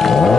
Oh.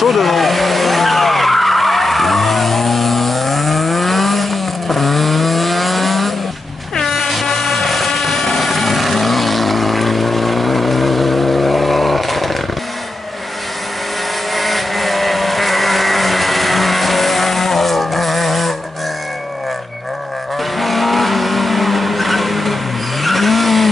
そう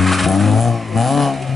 Música